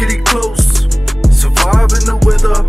getting close, surviving the weather.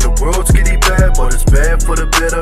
The world's getting bad, but it's bad for the better.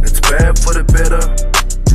It's bad for the better.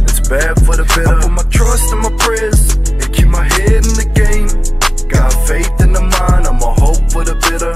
It's bad for the better. I put my trust in my prayers and keep my head in the game. Got faith in the mind, I'ma hope for the better.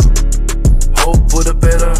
Hope for the better.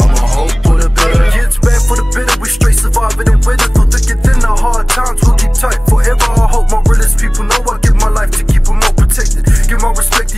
I'ma hope for the better. Yeah, it's bad for the better, we straight surviving the weather. Through thick and thin, the hard times will keep tight forever. I hope my realest people know I give my life to keep them all protected. Give my respect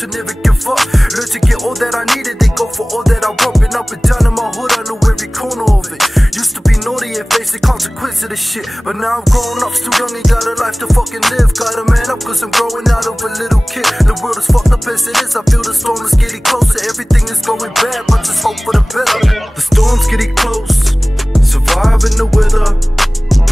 to never give up. Learn to get all that I needed, they go for all that I want. Been up and down in my hood, I know every corner of it. Used to be naughty and face the consequence of the shit. But now I'm grown up, still young and got a life to fucking live. Gotta man up, cause I'm growing out of a little kid. The world is fucked up as it is. I feel the storm is getting closer. Everything is going bad, but just hope for the better. The storm's getting close, surviving the weather.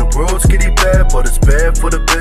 The world's getting bad, but it's bad for the better.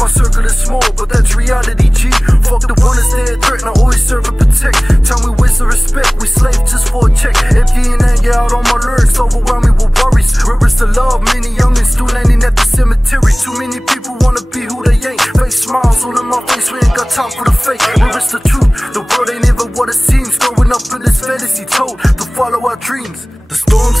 My circle is small, but that's reality, G. Fuck the one that's there threat, and I always serve and protect. Tell me where's the respect? We slave just for a check. Empty and anger out on my lyrics, me with worries. Is the love? Many youngins still landing at the cemetery. Too many people wanna be who they ain't. Face smiles all in my face, we ain't got time for the fake. Is the truth? The world ain't ever what it seems. Growing up in this fantasy told to follow our dreams. The storm's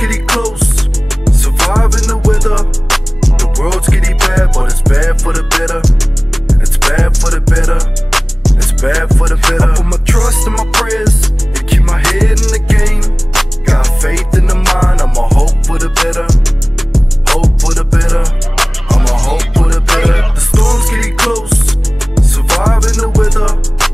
getting